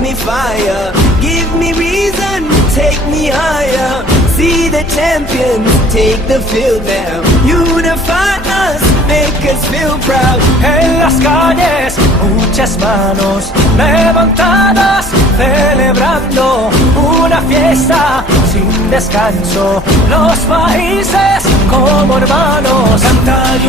give me fire, give me reason, take me higher. See the champions take the field now. Unify us, make us feel proud. En las calles, muchas manos levantadas, celebrando una fiesta sin descanso. Los países como hermanos, canta y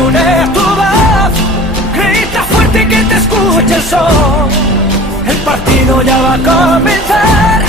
une tu voz. Grita fuerte que te escuche el sol. El partido ya va a comenzar.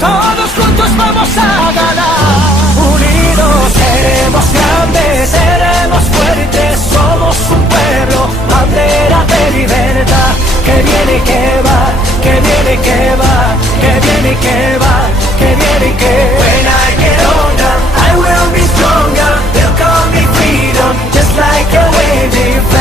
Todos juntos vamos a ganar. Unidos seremos grandes, seremos fuertes. Somos un pueblo, bandera de libertad. Que viene y que va, que viene y que va, que viene y que va, que viene y que va. When I get older, I will be stronger. They'll call me freedom, just like a waving